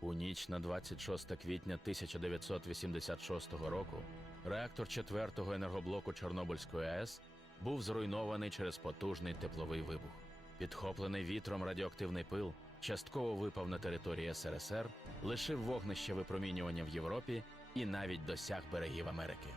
У ніч на 26 квітня 1986 року реактор 4-го енергоблоку Чорнобильської АЕС був зруйнований через потужний тепловий вибух. Підхоплений вітром радіоактивний пил частково випав на території СРСР, лишив вогнище випромінювання в Європі і навіть досяг берегів Америки.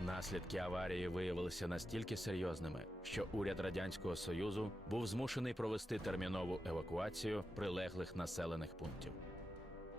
Наслідки аварії виявилися настільки серйозними, що уряд радянського союзу був змушений провести термінову евакуацію прилеглих населених пунктів.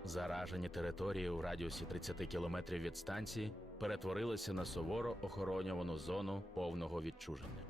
Заражені території у радіусі 30 кілометрів від станції перетворилися на суворо охоронювану зону повного відчуження.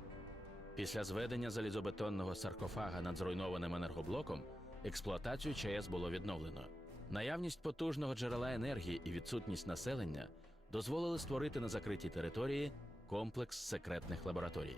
Після зведення залізобетонного саркофага над зруйнованим енергоблоком експлуатацію ЧАЕС було відновлено. Наявність потужного джерела енергії і відсутність населення дозволили створити на закритій території комплекс секретних лабораторій.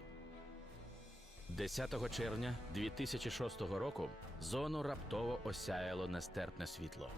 10 червня 2006 року зону раптово осяяло нестерпне світло.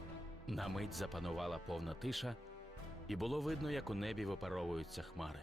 На мить запанувала повна тиша, і було видно, як у небі випаровуються хмари.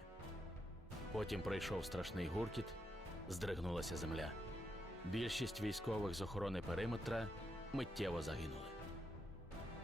Потім прийшов страшний гуркіт, здригнулася земля. Більшість військових з охорони периметра миттєво загинули.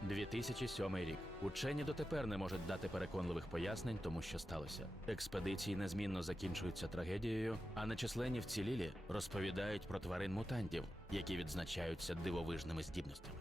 2007 рік. Учені дотепер не можуть дати переконливих пояснень тому, що сталося. Експедиції незмінно закінчуються трагедією, а нечисленні вцілілі розповідають про тварин мутантів, які відзначаються дивовижними здібностями.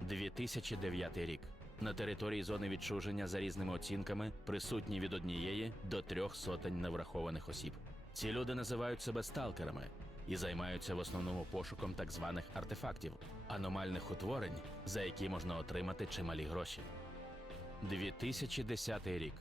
2009 рік. На території зони відчуження за різними оцінками присутні від однієї до трьох сотень неврахованих осіб. Ці люди називають себе сталкерами і займаються в основному пошуком так званих артефактів, аномальних утворень, за які можна отримати чималі гроші. 2010 рік.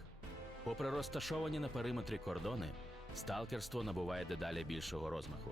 Попри розташовані на периметрі кордони, сталкерство набуває дедалі більшого розмаху.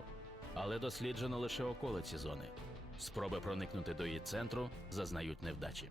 Але досліджено лише околиці зони. Спроби проникнути до її центру зазнають невдачі.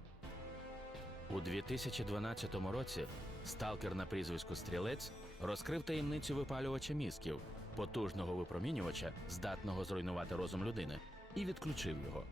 У 2012 році сталкер на прізвиську Стрілець розкрив таємницю випалювача мізків, потужного випромінювача, здатного зруйнувати розум людини, і відключив його.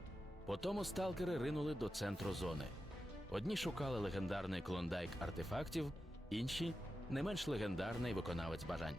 Потому сталкери ринули до центру зони. Одні шукали легендарний клондайк артефактів, інші не менш легендарний виконавець бажань.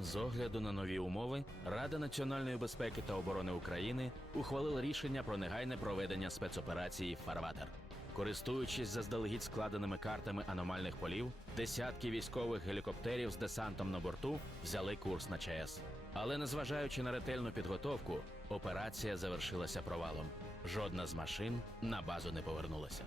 З огляду на нові умови, Рада національної безпеки та оборони України ухвалила рішення про негайне проведення спецоперації Фарватер. Користуючись заздалегідь складеними картами аномальних полів, десятки військових гелікоптерів з десантом на борту взяли курс на ЧАЕС. Але незважаючи на ретельну підготовку, операція завершилася провалом. Жодна з машин на базу не повернулася.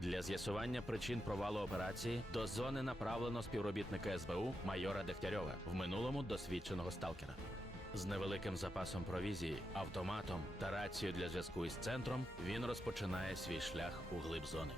Для з'ясування причин провалу операції до зони направлено співробітника СБУ майора Дегтярьова, в минулому досвідченого сталкера. З невеликим запасом провізії, автоматом та рацією для зв'язку із центром він розпочинає свій шлях у глиб зони.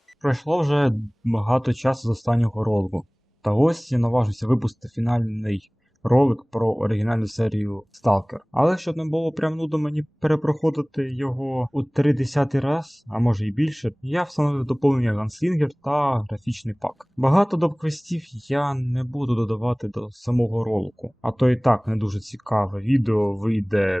Пройшло вже багато часу з останнього ролику. Та ось я наважуся випустити фінальний ролик про оригінальну серію Stalker. Але щоб не було прям нудно мені перепроходити його у 30 раз, а може і більше, я встановив доповнення Gunslinger та графічний пак. Багато доп-квестів я не буду додавати до самого ролику, а то і так не дуже цікаве відео вийде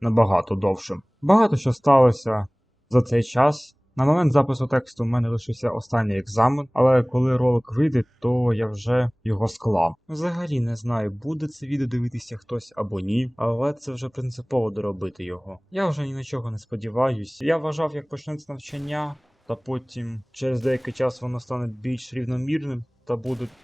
набагато довшим. Багато що сталося за цей час. На момент запису тексту в мене лишився останній екзамен, але коли ролик вийде, то я вже його склав. Взагалі не знаю, буде це відео дивитися хтось або ні, але це вже принципово доробити його. Я вже ні на чого не сподіваюсь. Я вважав, як почнеться навчання, та потім через деякий час воно стане більш рівномірним. Та будуть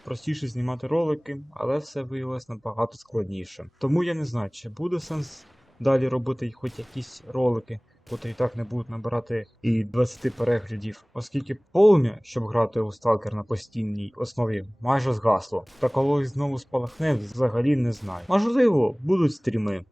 простіше знімати ролики, але все виявилось набагато складніше. Тому я не знаю, чи буде сенс далі робити хоч якісь ролики, котрі так не будуть набирати і 20 переглядів, оскільки полум'я, щоб грати у сталкер на постійній основі, майже згасло. Та коли знову спалахне, взагалі не знаю. Можливо, будуть стріми,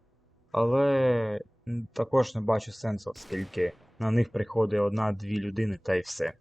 але також не бачу сенсу, оскільки на них приходить одна-дві людини та й все.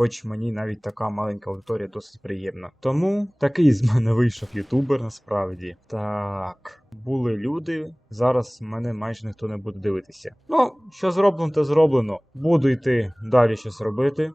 Хоч мені навіть така маленька аудиторія досить приємна. Тому такий з мене вийшов ютубер насправді. Так, були люди, зараз мене майже ніхто не буде дивитися. Ну, що зроблено, то зроблено. Буду йти далі щось робити.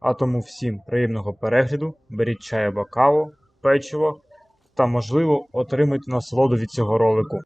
А тому всім приємного перегляду, беріть чай або каву, печиво та, можливо, отримайте насолоду від цього ролику.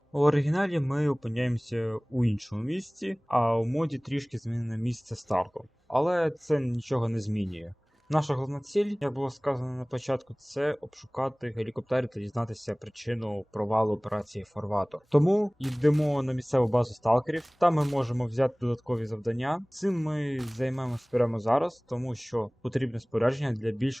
У оригіналі ми опиняємося у іншому місці, а у моді трішки змінене місце старту. Але це нічого не змінює. Наша головна ціль, як було сказано на початку, це обшукати гелікоптери та дізнатися причину провалу операції Форватор. Тому йдемо на місцеву базу сталкерів. Там ми можемо взяти додаткові завдання. Цим ми займемося прямо зараз, тому що потрібне спорядження для більш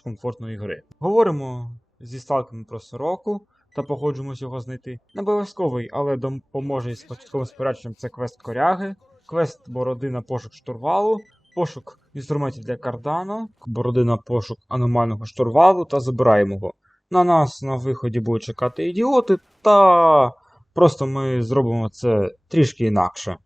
комфортної гри. Говоримо зі сталкерами про сороку. Та погоджуємось його знайти. Не обов'язковий, але допоможе із початковим спорядженням це квест коряги, квест бороди на пошук штурвалу, пошук інструментів для кардана, бороди на пошук аномального штурвалу та забираємо його. На нас на виході будуть чекати ідіоти, та просто ми зробимо це трішки інакше.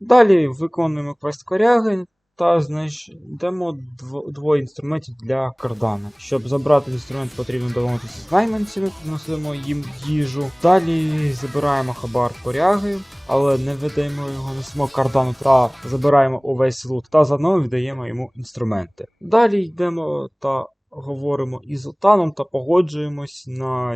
Далі виконуємо квест коряги та знайдемо дво- двоє інструментів для кардана. Щоб забрати інструмент, потрібно домовитися з найманцями, приносимо їм їжу. Далі забираємо хабар коряги, але не видаємо його несемо кардану та забираємо увесь лут та заодно віддаємо йому інструменти. Далі йдемо та говоримо із Отаном та погоджуємось на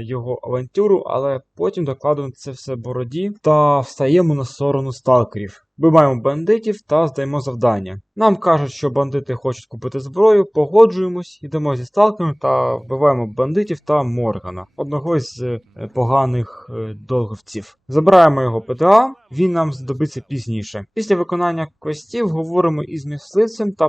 його авантюру, але потім докладуємо це все бороді та встаємо на сторону сталкерів. Вбиваємо бандитів та здаємо завдання. Нам кажуть, що бандити хочуть купити зброю, погоджуємось, йдемо зі сталкерами та вбиваємо бандитів та Моргана, одного з е, поганих е, долговців. Забираємо його ПТА, він нам знадобиться пізніше. Після виконання квестів говоримо із мисливцем та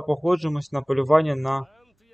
погоджуємось на полювання на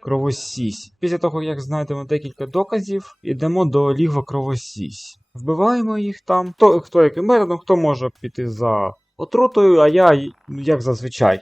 кровосісь. Після того, як знайдемо декілька доказів, йдемо до лігва кровосісь. Вбиваємо їх там. Хто, хто яким методом, хто може піти за отрутою, а я, як зазвичай.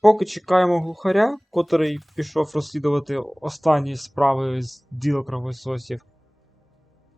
Поки чекаємо глухаря, котрий пішов розслідувати останні справи з діла кровососів,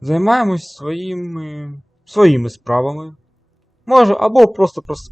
займаємось своїми, своїми справами. Може, або просто прос,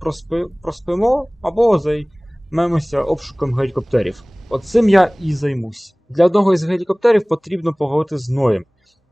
проспи, проспимо, або займемося обшуком гелікоптерів. От цим я і займусь. Для одного із гелікоптерів потрібно поговорити з Ноєм.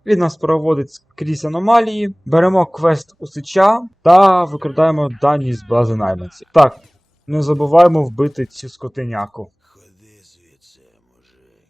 Він нас проводить крізь аномалії, беремо квест у Сича та викрадаємо дані з бази найманців. Так, не забуваємо вбити цю скотиняку. Ходи звідси, мужик.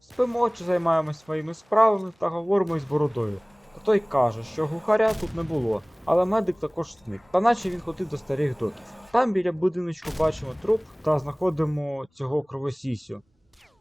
Спимо чи займаємось своїми справами та говоримо із бородою. Той каже, що глухаря тут не було, але медик також зник, та наче він ходив до старих доків. Там біля будиночку бачимо труп та знаходимо цього кровосісю.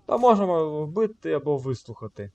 Та можемо вбити або вислухати.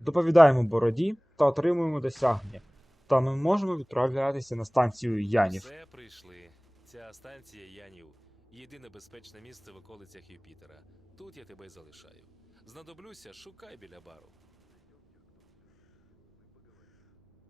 Доповідаємо бороді та отримуємо досягнення. Та ми можемо відправлятися на станцію Янів. Все прийшли. Ця станція Янів єдине безпечне місце в околицях Юпітера. Тут я тебе й залишаю. Знадоблюся, шукай біля бару.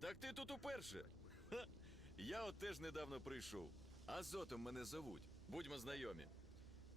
Так ти тут уперше. Ха. Я от теж недавно прийшов. Азотом мене зовуть. Будьмо знайомі.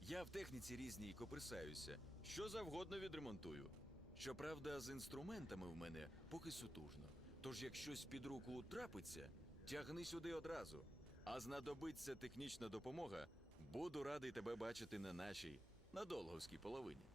Я в техніці різній коперсаюся. Що завгодно відремонтую. Щоправда, з інструментами в мене поки сутужно. Тож, як щось під руку трапиться, тягни сюди одразу. А знадобиться технічна допомога, буду радий тебе бачити на нашій, на Долговській половині.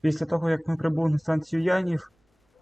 Після того, як ми прибули на станцію Янів,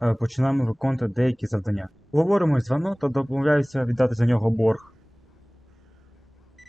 е, починаємо виконувати деякі завдання. Говоримо з Вано та домовляюся віддати за нього борг.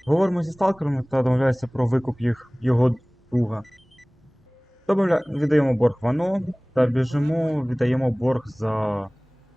Говоримо зі сталкерами та домовляюся про викуп їх його друга. Домовля... Віддаємо борг Вано та біжимо, віддаємо борг за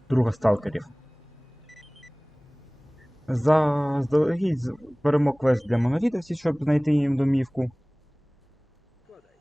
друга сталкерів. Заздалегідь беремо квест для монолітовців, щоб знайти їм домівку.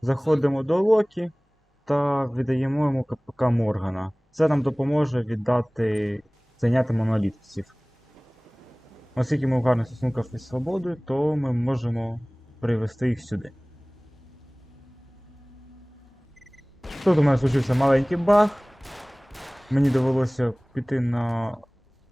Заходимо до Локі та віддаємо йому КПК Моргана. Це нам допоможе віддати зайняти монолітовців. Оскільки ми в гарних стосунках із свободою, то ми можемо привести їх сюди. Тут у мене случився маленький баг. Мені довелося піти на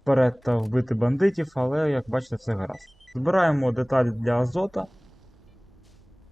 вперед та вбити бандитів, але як бачите, все гаразд. Збираємо деталі для азота,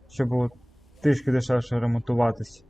щоб було трішки дешевше ремонтуватись.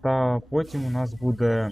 Та потім у нас буде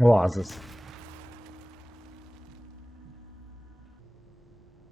Оазис.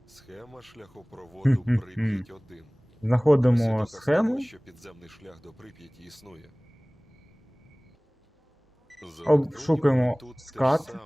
Схема шляхопроводу Прип'ять 1. Знаходимо схему. що підземний шлях до Прип'яті існує. Обшукуємо скат.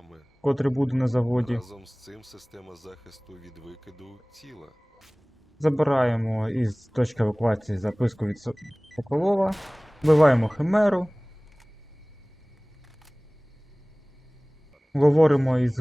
котрий буде на заводі. Разом з цим система захисту від викиду тіла. Забираємо із точки евакуації записку від Со- Соколова. Вбиваємо Химеру. Говоримо із.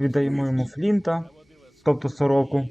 Віддаємо йому Флінта, тобто сороку.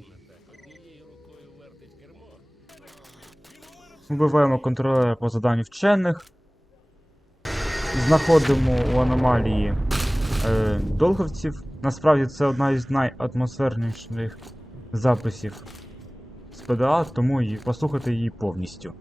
Вбиваємо контролера по заданню вчених. Знаходимо у аномалії е, долговців. Насправді це одна із найатмосферніших записів з ПДА, тому і послухати її повністю.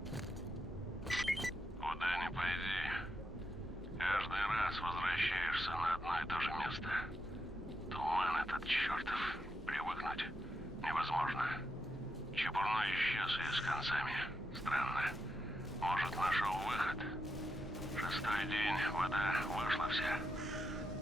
Шестой день, вода вышла вся.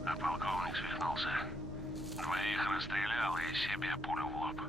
А полковник свихнулся. Двоих расстрелял и себе пулю в лоб.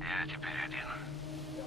Я теперь один.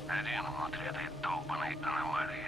Один внутри этой долбанной аномалии.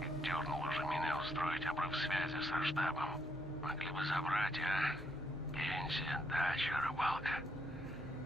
И дернуло же меня устроить обрыв связи со штабом. Могли бы забрать, а? Пенсия, дача, рыбалка.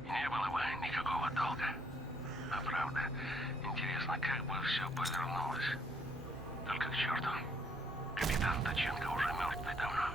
Не было бы никакого долга. А правда, интересно, как бы все повернулось. Только к черту. Капитан Таченко уже мертвый давно.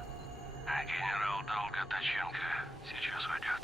А генерал Долга Таченко сейчас уйдет.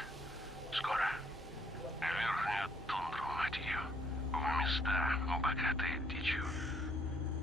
Скоро. В верхнюю тундру, мать ее. В места, богатые дичью.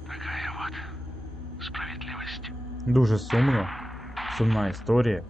Такая вот справедливость. Дуже сумно. Сумна історія.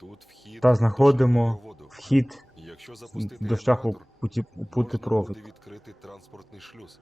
Тут вхід Та знаходимо вхід Якщо до шляху генератор, путі, можна відкрити транспортний шлюз.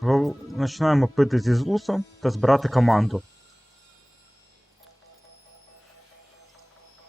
Починаємо пити зі злусом та збирати команду.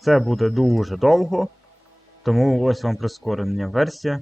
Це буде дуже довго, тому ось вам прискорена версія.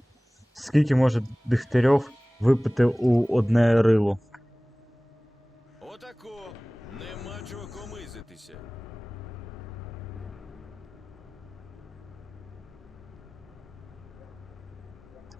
Скільки може Дегтярьов випити у одне рило. Отако. Нема чого комизитися.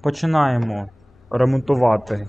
Починаємо ремонтувати.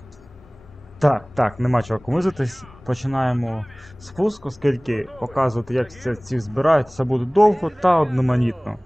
Так, так, нема чого комизитись. Починаємо спуск, оскільки показувати, як це ці збирають, це буде довго та одноманітно.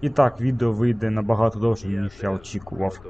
І так, відео вийде набагато довше, ніж я очікував.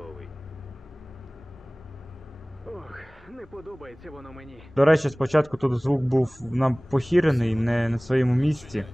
Ох, не подобається воно мені. До речі, спочатку тут звук був нам похирений, не на своєму місці,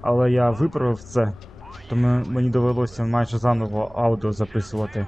але я виправив це, тому мені довелося майже заново аудіо записувати.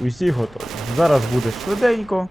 Усі готові. Зараз буде швиденько.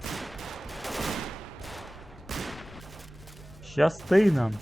Щасти нам.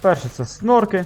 Перше це снорки.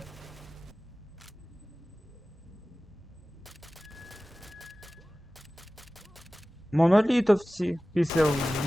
Монолітовці після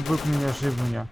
вимкнення живлення.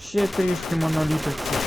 Ще трішки монолітовці.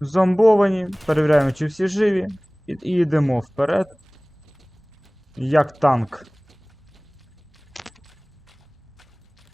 Зомбовані. Перевіряємо, чи всі живі. І, і йдемо вперед. Як танк.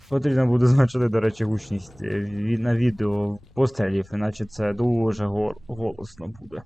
Потрібно буде зменшити, до речі, гучність е, на відео пострілів, іначе це дуже гол- голосно буде.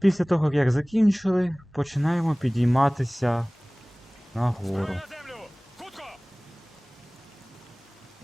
Після того, як закінчили, починаємо підійматися нагору. землю! Хутко!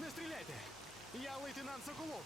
Не стріляйте! Я лейтенант Соколов.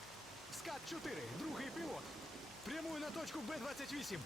Скат 4, другий пілот. Прямую на точку Б-28.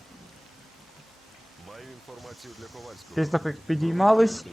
Маю інформацію для Ковальського. Після того, як підіймались,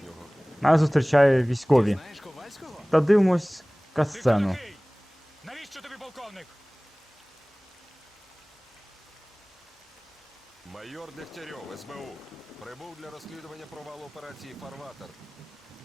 нас зустрічає військові. Знаєш Ковальського? Та дивимось касцену. Навіщо тобі полковник? Майор Дегтярьов, СБУ. Прибув для розслідування провалу операції Фарватер.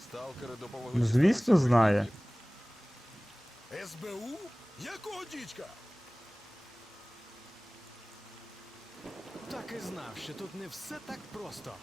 Сталкери допомогли. Ну, звісно, знає. СБУ? Якого дідька? Так і знав, що тут не все так просто.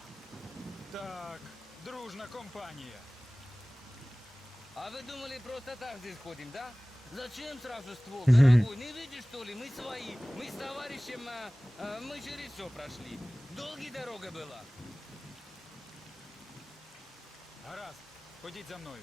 Так, дружна компанія. А вы думали, просто так здесь ходим, да? Зачем сразу ствол, дорогой? Не видишь, что ли? Мы свои. Мы с товарищем, а, а, мы через все прошли. довга дорога була. Гаразд, ходіть за мною.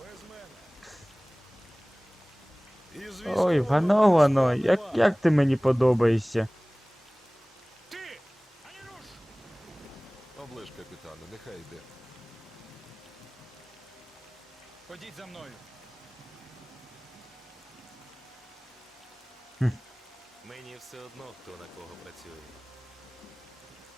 Без мене. Із Ой, військового воно воно, морського як, нема. як ти мені подобаєшся. Капітане, нехай йде. Ходіть за мною. Мені все одно, хто на кого працює.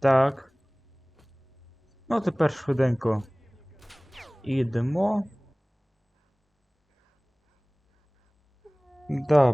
Так. Ну, тепер швиденько. Ідемо. Да,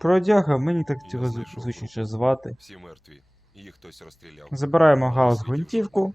бро... Бродяга, мені так Я цього звичніше звати. Всі мертві. Їх хтось розстріляв. Забираємо гаус гвинтівку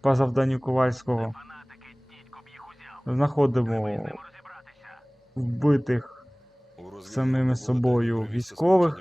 по завданню Ковальського. Знаходимо вбитих самими собою військових.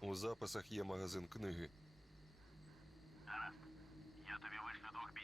У записах є магазин книги.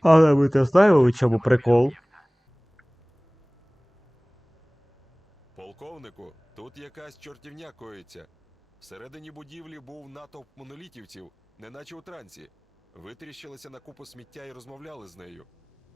Але ви те знаєте, у чому прикол? Полковнику, тут якась чортівня коїться. Всередині будівлі був натовп монолітівців, неначе у трансі. Витріщилися на купу сміття і розмовляли з нею.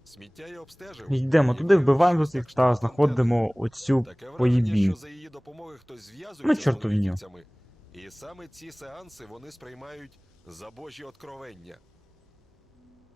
Сміття я обстежив. Йдемо туди, вбиваємо їх та знаходимо оцю. Таке враження, поїбінь. що за її допомогою хтось зв'язується Ну, з чортовню. монолітівцями. І саме ці сеанси вони сприймають за божі откровення.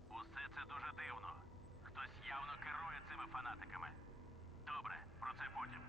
Усе це дуже дивно. Хтось явно керує цими фанатиками. Добре, про це потім.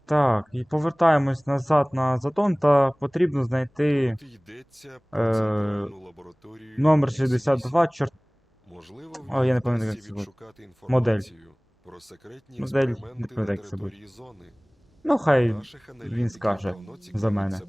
Так, і повертаємось назад на Затон, та потрібно знайти йдеться про е, центральну лабораторію номер 62, чорт. Можливо, О, я не пам'ятаю, як це відшукати Модель. інформацію про секретні Модель, не експерименти на пам'ятаю, як це буде. території зони. Ну, хай аналітиків скаже за мене.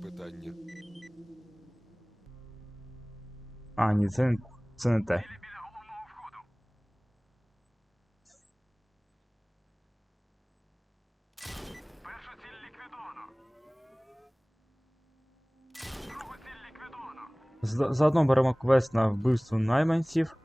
А, ні, це, це не те. Заодно беремо квест на вбивство найманців.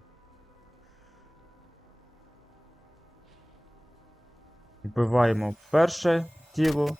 Вбиваємо перше тіло.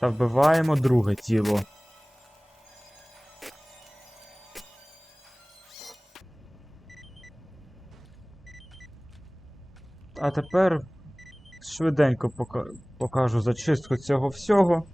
Та вбиваємо друге тіло. А тепер швиденько пока- покажу зачистку цього всього.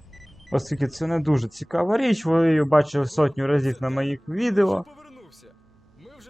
Оскільки це не дуже цікава річ, ви її бачили сотню разів на моїх відео.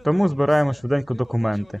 Тому збираємо швиденько документи.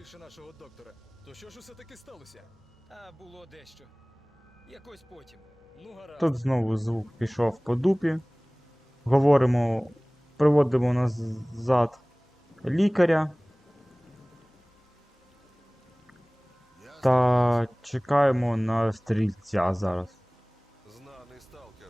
А було дещо. Якось потім. Ну гаразд. Тут знову звук пішов по дупі. Говоримо, приводимо назад лікаря. Та чекаємо на стрільця зараз. Знаний сталкер.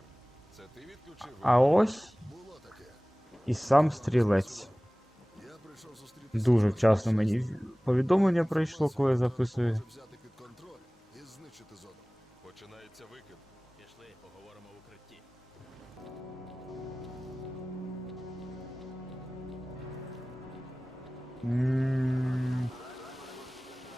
Це ти відключив? А ось Було таке. і сам стрілець. Я. Дуже вчасно мені повідомлення прийшло, коли я записую.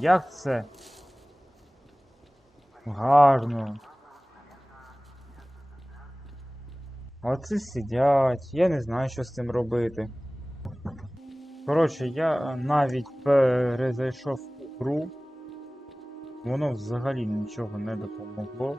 Як це? Гарно. Оці сидять, я не знаю, що з цим робити. Коротше, я навіть перезайшов у гру. Воно взагалі нічого не допомогло.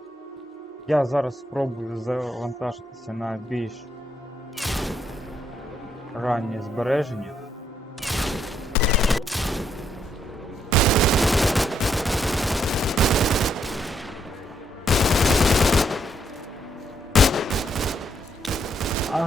Я зараз спробую завантажитися на більш раннє збереження.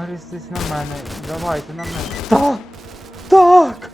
Агрістись на мене, давайте на мене. Так! Так!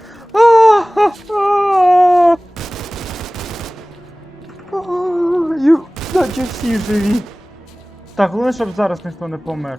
Наче всі живі. Так, головне, щоб зараз ніхто не помер.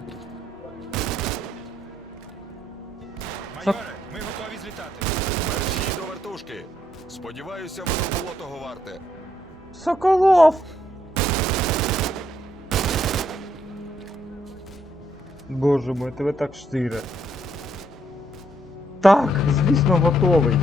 Майоре, ми готові злітати. Мерщій до вертушки. Сподіваюся, воно було того варте. Соколов! Боже мой, тебе так штире. Так, звісно, готовий.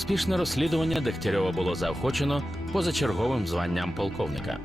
Успішне розслідування Дегтярьова було заохочено позачерговим званням полковника.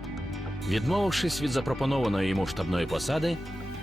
Відмовившись від запропонованої йому штабної посади,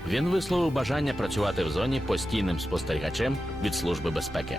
він висловив бажання працювати в зоні постійним спостерігачем від Служби безпеки.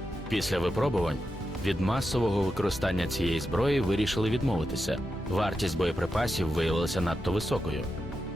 Після випробувань від масового використання цієї зброї вирішили відмовитися. Вартість боєприпасів виявилася надто високою.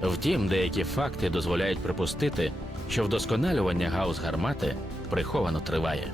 Втім, деякі факти дозволяють припустити, що вдосконалювання гаус гармати приховано триває.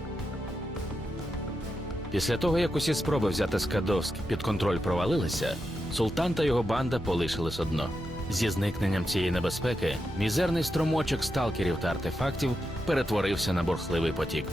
Після того, як усі спроби взяти Скадовськ під контроль провалилися, султан та його банда полишились одно. Зі зникненням цієї небезпеки мізерний струмочок сталкерів та артефактів перетворився на бурхливий потік.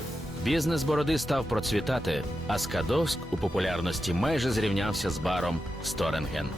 Бізнес бороди став процвітати, а Скадовськ у популярності майже зрівнявся з баром Сторенген.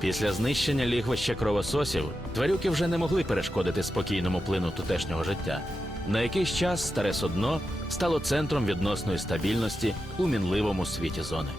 Після знищення лігвища кровососів тварюки вже не могли перешкодити спокійному плину тутешнього життя. На якийсь час старе судно стало центром відносної стабільності у мінливому світі зони.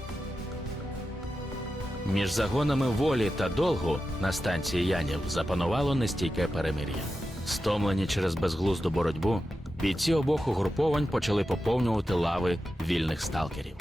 Між загонами волі та долгу на станції Янів запанувало нестійке перемир'я. Стомлені через безглузду боротьбу, бійці обох угруповань почали поповнювати лави вільних сталкерів.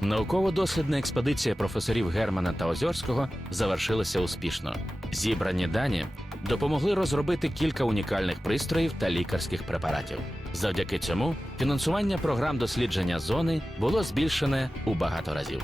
Науково-дослідна експедиція професорів Германа та Озьорського завершилася успішно. Зібрані дані допомогли розробити кілька унікальних пристроїв та лікарських препаратів. Завдяки цьому фінансування програм дослідження зони було збільшене у багато разів.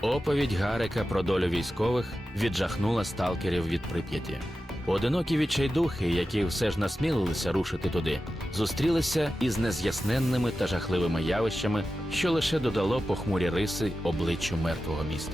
Оповідь Гарика про долю військових віджахнула сталкерів від прип'яті. Одинокі відчайдухи, які все ж насмілилися рушити туди, зустрілися із нез'ясненними та жахливими явищами, що лише додало похмурі риси обличчю мертвого міста.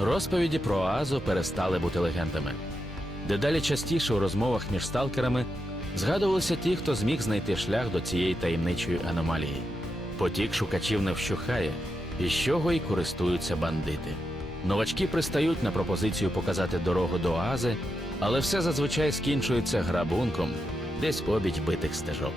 Розповіді про Оазу перестали бути легендами. Дедалі частіше у розмовах між сталкерами згадувалися ті, хто зміг знайти шлях до цієї таємничої аномалії. Потік шукачів не вщухає, і з чого й користуються бандити. Новачки пристають на пропозицію показати дорогу до Оази, але все зазвичай скінчується грабунком десь обіч битих стежок.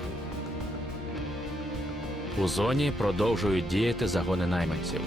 У зоні продовжують діяти загони найманців.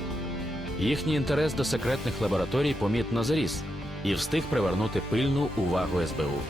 Їхній інтерес до секретних лабораторій помітно зріс і встиг привернути пильну увагу СБУ.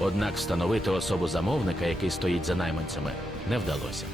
Однак встановити особу замовника, який стоїть за найманцями, не вдалося.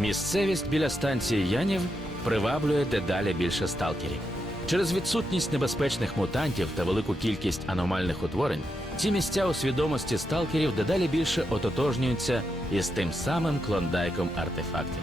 Місцевість біля станції Янів приваблює дедалі більше сталкерів. Через відсутність небезпечних мутантів та велику кількість аномальних утворень ці місця у свідомості сталкерів дедалі більше ототожнюються із тим самим клондайком артефактів.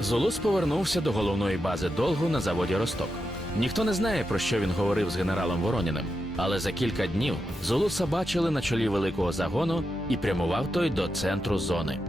Зулус повернувся до головної бази Долгу на заводі Росток. Ніхто не знає, про що він говорив з генералом Вороніним, але за кілька днів Зулуса бачили на чолі великого загону і прямував той до центру зони.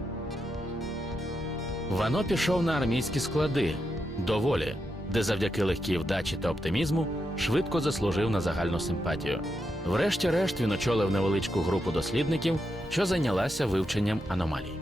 Вано пішов на армійські склади до волі, де завдяки легкій вдачі та оптимізму швидко заслужив на загальну симпатію. Врешті-решт він очолив невеличку групу дослідників, що зайнялася вивченням аномалій.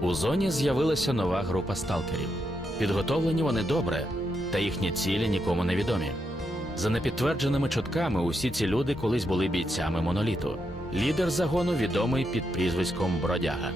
У зоні з'явилася нова група сталкерів. Підготовлені вони добре, та їхні цілі нікому не відомі. За непідтвердженими чутками, усі ці люди колись були бійцями моноліту. Лідер загону відомий під прізвиськом Бродяга.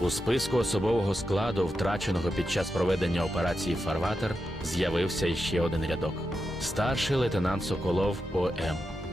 У списку особового складу, втраченого під час проведення операції Фарватер, з'явився іще один рядок. Старший лейтенант Соколов ОМ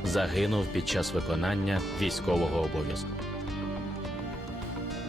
загинув під час виконання військового обов'язку.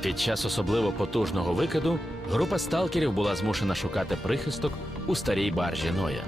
Під час особливо потужного викиду група сталкерів була змушена шукати прихисток у старій баржі Ноя.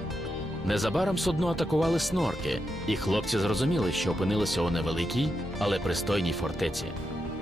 Незабаром судно атакували снорки, і хлопці зрозуміли, що опинилися у невеликій, але пристойній фортеці.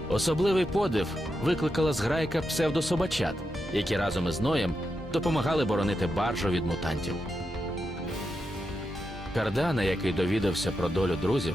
Особливий подив викликала зграйка псевдособачат, які разом із Ноєм допомагали боронити баржу від мутантів. Кардана, який довідався про долю друзів,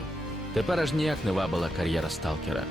тепер аж ніяк не вабила кар'єра сталкера.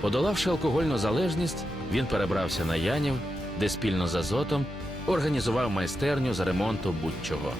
Подолавши алкогольну залежність, він перебрався на Янів, де спільно з Азотом організував майстерню з ремонту будь-чого.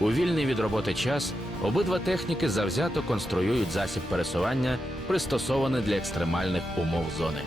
У вільний від роботи час обидва техніки завзято конструюють засіб пересування, пристосований для екстремальних умов зони.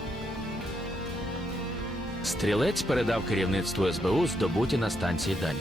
Стрілець передав керівництву СБУ здобуті на станції дані.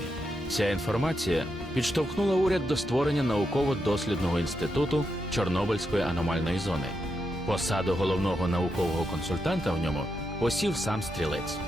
Ця інформація підштовхнула уряд до створення науково-дослідного інституту Чорнобильської аномальної зони. Посаду головного наукового консультанта в ньому посів сам стрілець.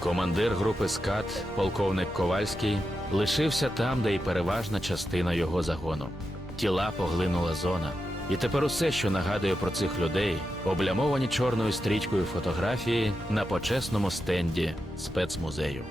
Командир групи СКАТ, полковник Ковальський, лишився там, де й переважна частина його загону. Тіла поглинула зона. І тепер усе, що нагадує про цих людей, облямовані чорною стрічкою фотографії на почесному стенді спецмузею.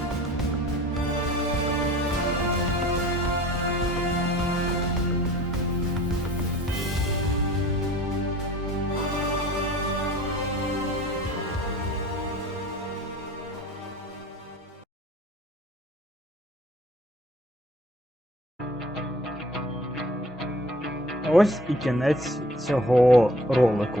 Ось і кінець цього ролику.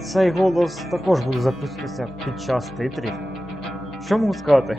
Цей голос також буде записуватися під час титрів. Що можу сказати?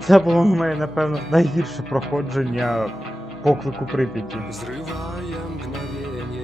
Це було моє, напевно, найгірше проходження поклику Прип'яті.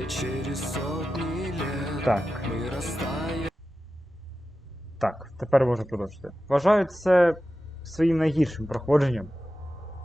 Через сотни лет Так, так, тепер можу продовжити. Вважаю це своїм найгіршим проходженням.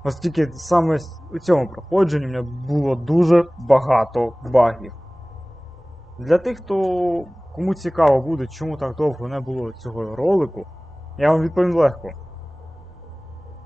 Оскільки саме у цьому проходженні в мене було дуже багато багів. Для тих, хто кому цікаво буде, чому так довго не було цього ролику, я вам відповім легко.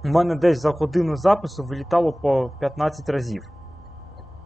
У мене десь за годину запису вилітало по 15 разів.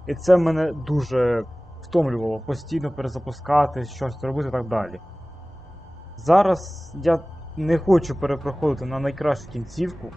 І це мене дуже втомлювало постійно перезапускати, щось робити і так далі. Зараз я не хочу перепроходити на найкращу кінцівку,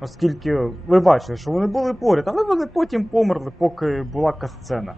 оскільки ви бачили, що вони були поряд, але вони потім померли, поки була касцена.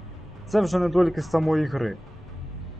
Це вже недоліки самої гри.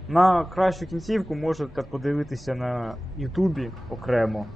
На кращу кінцівку можете подивитися на Ютубі окремо.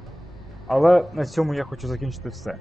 Але на цьому я хочу закінчити все.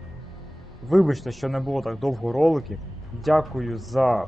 Вибачте, що не було так довго роликів. Дякую за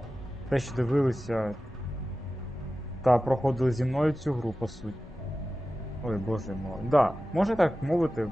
те, що дивилися та проходили зі мною цю гру, по суті. Ой, боже мой. Да, можна так мовити,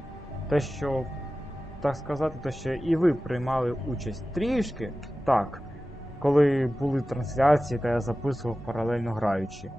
те, що, так сказати, те, що і ви приймали участь трішки, так, коли були трансляції та я записував паралельно граючи.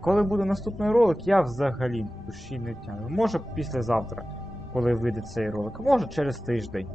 Коли буде наступний ролик, я взагалі душі не тягну. Може післязавтра, коли вийде цей ролик, може через тиждень.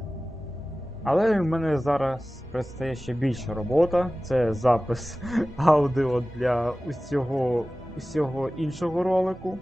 Але в мене зараз предстає ще більша робота. Це запис аудіо для усього, усього іншого ролику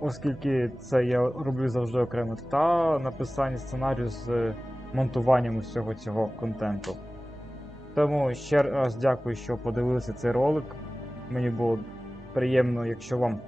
оскільки це я роблю завжди окремо, та написання сценарію з монтуванням усього цього контенту. Тому ще раз дякую, що подивилися цей ролик. Мені було приємно, якщо вам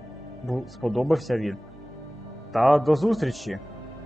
сподобався він. Та до зустрічі!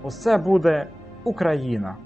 Усе буде Україна!